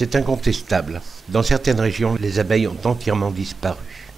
C'est incontestable. Dans certaines régions, les abeilles ont entièrement disparu.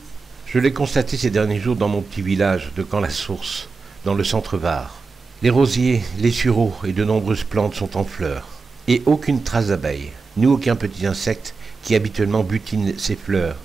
Je l'ai constaté ces derniers jours dans mon petit village de Camp-la-Source, dans le centre Var. Les rosiers, les sureaux et de nombreuses plantes sont en fleurs. Et aucune trace d'abeilles, ni aucun petit insecte qui habituellement butine ces fleurs.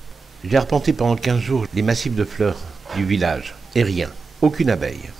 J'ai arpenté pendant 15 jours les massifs de fleurs du village, et rien, aucune abeille.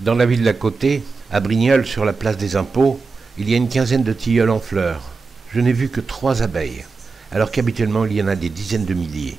Dans la ville d'à côté, à Brignoles, sur la place des impôts, il y a une quinzaine de tilleuls en fleurs. Je n'ai vu que trois abeilles, alors qu'habituellement il y en a des dizaines de milliers.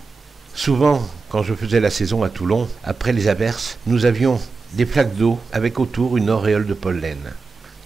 Souvent, quand je faisais la saison à Toulon, après les averses, nous avions des flaques d'eau avec autour une auréole de pollen.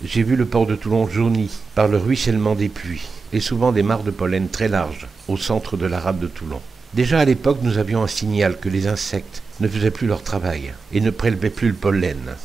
J'ai vu le port de Toulon jauni par le ruissellement des pluies et souvent des mares de pollen très larges au centre de l'arabe de Toulon. Déjà à l'époque, nous avions un signal que les insectes ne faisaient plus leur travail et ne prélevaient plus le pollen.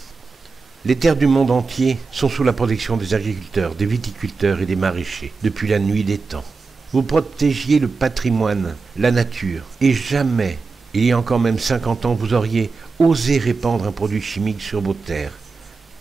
Les terres du monde entier sont sous la protection des agriculteurs, des viticulteurs et des maraîchers depuis la nuit des temps. Vous protégiez le patrimoine, la nature, et jamais, il y a encore même 50 ans, vous auriez osé répandre un produit chimique sur vos terres.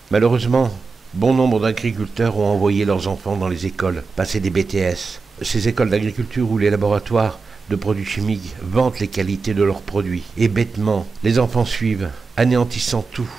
Malheureusement, bon nombre d'agriculteurs ont envoyé leurs enfants dans les écoles, passer des BTS, ces écoles d'agriculture où les laboratoires de produits chimiques vantent les qualités de leurs produits. Et bêtement, les enfants suivent, anéantissant tout,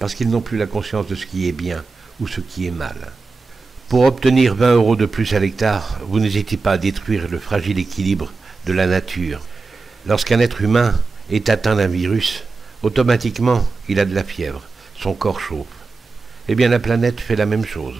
parce qu'ils n'ont plus la conscience de ce qui est bien ou ce qui est mal. Pour obtenir 20 euros de plus à l'hectare, vous n'hésitez pas à détruire le fragile équilibre de la nature. Lorsqu'un être humain est atteint d'un virus, automatiquement il a de la fièvre, son corps chauffe. Eh bien la planète fait la même chose,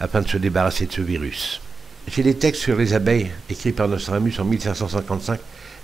afin de se débarrasser de ce virus. J'ai les textes sur les abeilles, écrits par Nostradamus en 1555.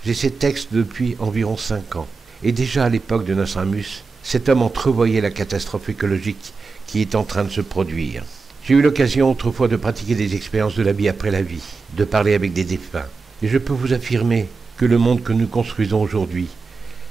J'ai ces textes depuis environ 5 ans. Et déjà à l'époque de Nostradamus, cet homme entrevoyait la catastrophe écologique qui est en train de se produire. J'ai eu l'occasion autrefois de pratiquer des expériences de la vie après la vie, de parler avec des défunts. Et je peux vous affirmer que le monde que nous construisons aujourd'hui,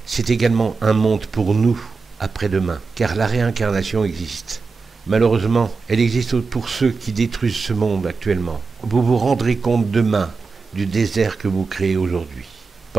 c'est également un monde pour nous après-demain, car la réincarnation existe. Malheureusement, elle existe pour ceux qui détruisent ce monde actuellement. Vous vous rendrez compte demain du désert que vous créez aujourd'hui.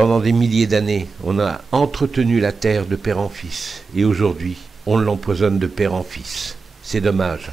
Pendant des milliers d'années, on a entretenu la terre de père en fils, et aujourd'hui, on l'empoisonne de père en fils. C'est dommage.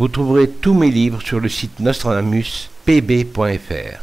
Vous trouverez tous mes livres sur le site nostradamuspb.fr.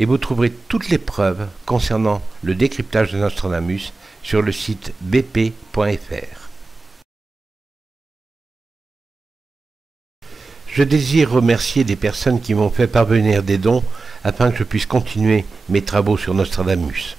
Et vous trouverez toutes les preuves concernant le décryptage de Nostradamus sur le site bp.fr. Je désire remercier des personnes qui m'ont fait parvenir des dons afin que je puisse continuer mes travaux sur Nostradamus.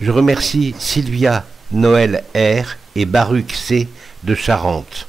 Je remercie Sylvia Noël R et Baruch C de Charente.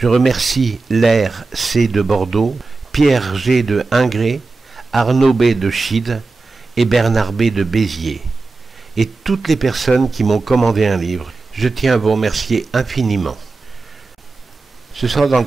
Je remercie Lair C de Bordeaux, Pierre G de Ingré, Arnaud B de Chide et Bernard B de Béziers. Et toutes les personnes qui m'ont commandé un livre, je tiens à vous remercier infiniment. Ce sera dans le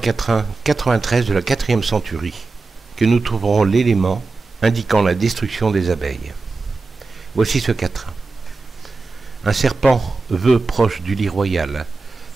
93 de la 4e centurie que nous trouverons l'élément indiquant la destruction des abeilles. Voici ce quatrain. Un serpent veut proche du lit royal,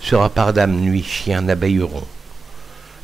sera par dame nuit chien n'abeilleront.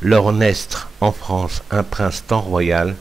Lors nestre en France un prince temps royal,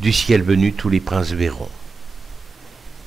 du ciel venu tous les princes verront.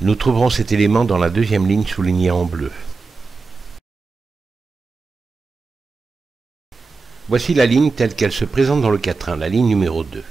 Nous trouverons cet élément dans la deuxième ligne soulignée en bleu. Voici la ligne telle qu'elle se présente dans le quatrain, la ligne numéro 2.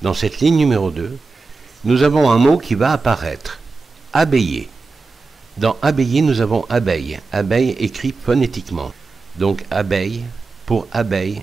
Dans cette ligne numéro 2, nous avons un mot qui va apparaître. Abeiller. Dans abeiller, nous avons abeille. Abeille écrit phonétiquement. Donc abeille pour abeille.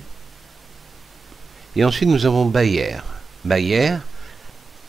Et ensuite nous avons Bayer. Bayer,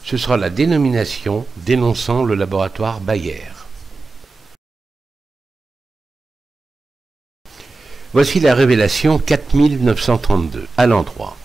ce sera la dénomination dénonçant le laboratoire Bayer. Voici la révélation 4932 à l'endroit.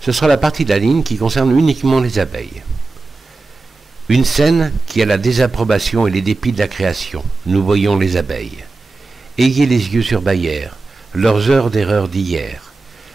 Ce sera la partie de la ligne qui concerne uniquement les abeilles. Une scène qui a la désapprobation et les dépits de la création. Nous voyons les abeilles. Ayez les yeux sur Bayer, leurs heures d'erreur d'hier.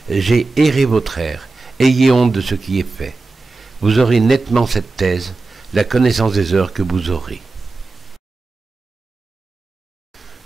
J'ai erré votre air, ayez honte de ce qui est fait. Vous aurez nettement cette thèse, la connaissance des heures que vous aurez.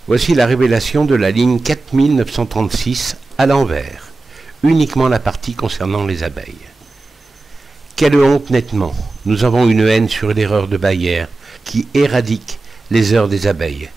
Voici la révélation de la ligne 4936 à l'envers, uniquement la partie concernant les abeilles. Quelle honte nettement, nous avons une haine sur l'erreur de Bayer qui éradique les heures des abeilles.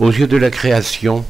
Aux yeux de la création,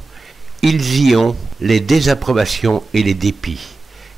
ils y ont les désapprobations et les dépits,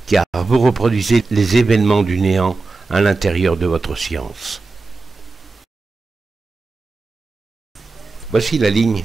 car vous reproduisez les événements du néant à l'intérieur de votre science. Voici la ligne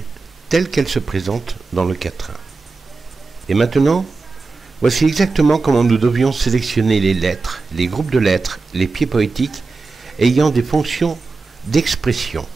telle qu'elle se présente dans le quatrain. Et maintenant, voici exactement comment nous devions sélectionner les lettres, les groupes de lettres, les pieds poétiques ayant des fonctions d'expression.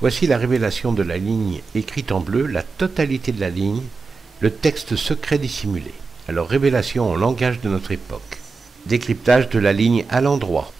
Voici la révélation de la ligne écrite en bleu, la totalité de la ligne, le texte secret dissimulé. Alors révélation en langage de notre époque. Décryptage de la ligne à l'endroit.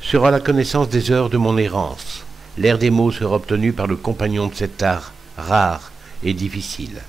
Sera la connaissance des heures de mon errance. L'air des mots sera obtenu par le compagnon de cet art rare et difficile.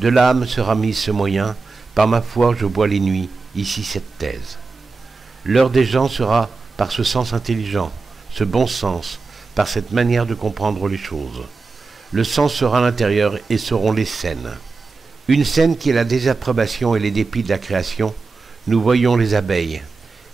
De l'âme sera mise ce moyen, par ma foi je bois les nuits, ici cette thèse. L'heure des gens sera par ce sens intelligent, ce bon sens, par cette manière de comprendre les choses. Le sens sera l'intérieur et seront les scènes. Une scène qui est la désapprobation et les dépits de la création, nous voyons les abeilles.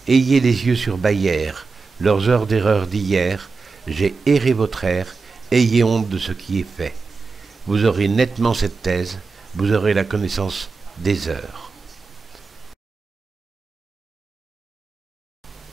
Ayez les yeux sur Bayer, leurs heures d'erreur d'hier, j'ai erré votre air, ayez honte de ce qui est fait. Vous aurez nettement cette thèse, vous aurez la connaissance des heures.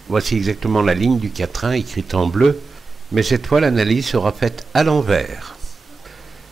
Voici exactement la ligne du quatrain écrite en bleu mais cette fois, l'analyse sera faite à l'envers.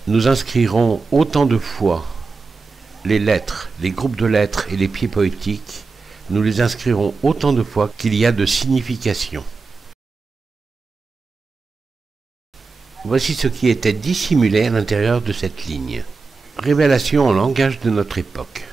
Nous inscrirons autant de fois les lettres, les groupes de lettres et les pieds poétiques, nous les inscrirons autant de fois qu'il y a de signification. Voici ce qui était dissimulé à l'intérieur de cette ligne. Révélation en langage de notre époque.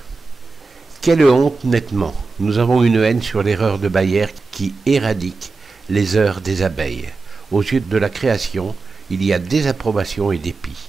Quelle honte nettement. Nous avons une haine sur l'erreur de Bayer qui éradique les heures des abeilles. Aux yeux de la création, il y a désapprobation et dépit,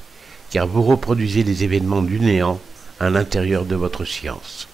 car vous reproduisez les événements du néant à l'intérieur de votre science.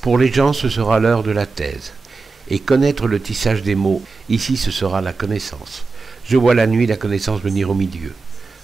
Pour les gens, ce sera l'heure de la thèse, et connaître le tissage des mots, ici ce sera la connaissance. Je vois la nuit la connaissance venir au milieu.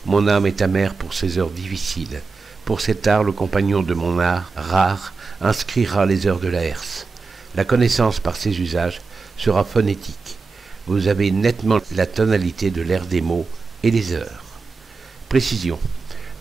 Mon âme est amère pour ces heures difficiles. Pour cet art, le compagnon de mon art, rare, inscrira les heures de la herse. La connaissance par ses usages sera phonétique vous avez nettement la tonalité de l'air des mots et les heures. Précision.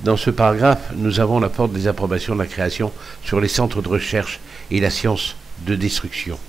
Dans ce paragraphe, nous avons la forte désapprobation de la création sur les centres de recherche et la science de destruction.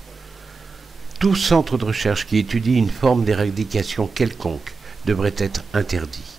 Tout centre de recherche qui étudie une forme d'éradication quelconque devrait être interdit,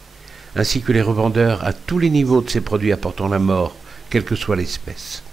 ainsi que les revendeurs à tous les niveaux de ces produits apportant la mort, quelle que soit l'espèce.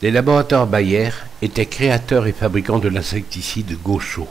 Les laboratoires Bayer étaient créateurs et fabricants de l'insecticide Gaucho,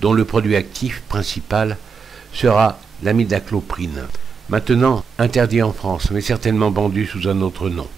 dont le produit actif principal sera l'amidacloprine, maintenant interdit en France, mais certainement vendu sous un autre nom.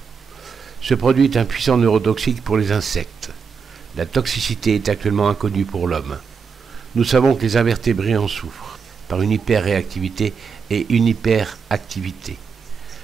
Ce produit est un puissant neurotoxique pour les insectes. La toxicité est actuellement inconnue pour l'homme. Nous savons que les invertébrés en souffrent, par une hyperréactivité et une hyperactivité.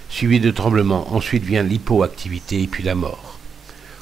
Suivi de tremblements, ensuite vient l'hypoactivité et puis la mort.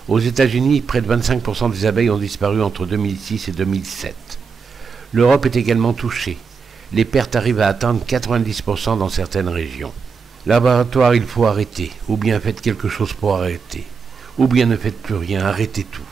Aux États-Unis, près de 25% des abeilles ont disparu entre 2006 et 2007. L'Europe est également touchée. Les pertes arrivent à atteindre 90% dans certaines régions. Laboratoire, il faut arrêter, ou bien faites quelque chose pour arrêter, ou bien ne faites plus rien, arrêtez tout.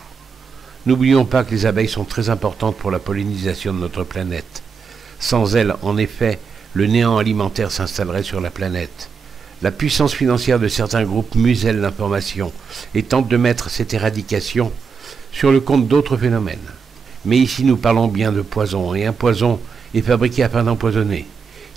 N'oublions pas que les abeilles sont très importantes pour la pollinisation de notre planète. Sans elles, en effet, le néant alimentaire s'installerait sur la planète. La puissance financière de certains groupes muselle l'information et tente de mettre cette éradication sur le compte d'autres phénomènes. Mais ici nous parlons bien de poison, et un poison est fabriqué afin d'empoisonner.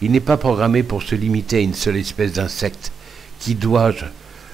Il n'est pas programmé pour se limiter à une seule espèce d'insecte, qui, dois-je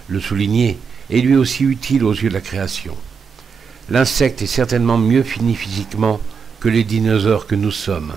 le souligner, est lui aussi utile aux yeux de la création. L'insecte est certainement mieux fini physiquement que les dinosaures que nous sommes,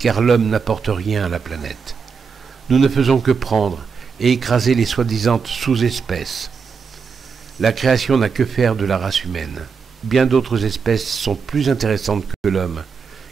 car l'homme n'apporte rien à la planète. Nous ne faisons que prendre et écraser les soi-disant sous-espèces. La création n'a que faire de la race humaine. Bien d'autres espèces sont plus intéressantes que l'homme,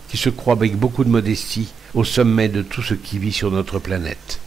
qui se croit avec beaucoup de modestie au sommet de tout ce qui vit sur notre planète.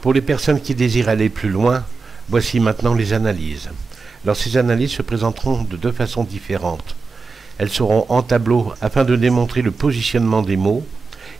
Pour les personnes qui désirent aller plus loin, voici maintenant les analyses. Alors ces analyses se présenteront de deux façons différentes. Elles seront en tableau afin de démontrer le positionnement des mots,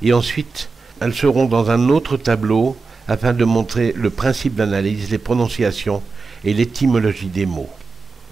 et ensuite elles seront dans un autre tableau afin de montrer le principe d'analyse, les prononciations et l'étymologie des mots.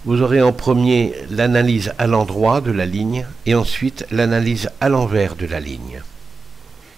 Vous aurez en premier l'analyse à l'endroit de la ligne et ensuite l'analyse à l'envers de la ligne.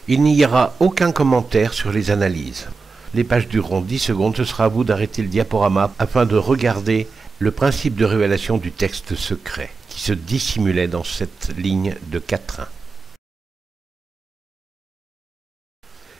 Il n'y aura aucun commentaire sur les analyses. Les pages dureront 10 secondes, ce sera à vous d'arrêter le diaporama afin de regarder le principe de révélation du texte secret qui se dissimulait dans cette ligne de quatrain.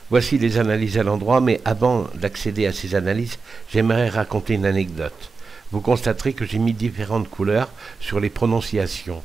Voici les analyses à l'endroit, mais avant d'accéder à ces analyses, j'aimerais raconter une anecdote. Vous constaterez que j'ai mis différentes couleurs sur les prononciations.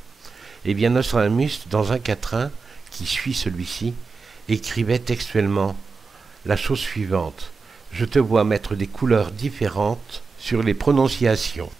Eh bien, Nostradamus, dans un quatrain qui suit celui-ci, écrivait textuellement la chose suivante. Je te vois mettre des couleurs différentes sur les prononciations.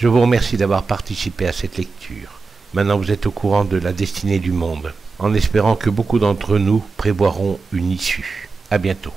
Je vous remercie d'avoir participé à cette lecture. Maintenant vous êtes au courant de la destinée du monde, en espérant que beaucoup d'entre nous prévoiront une issue. À bientôt.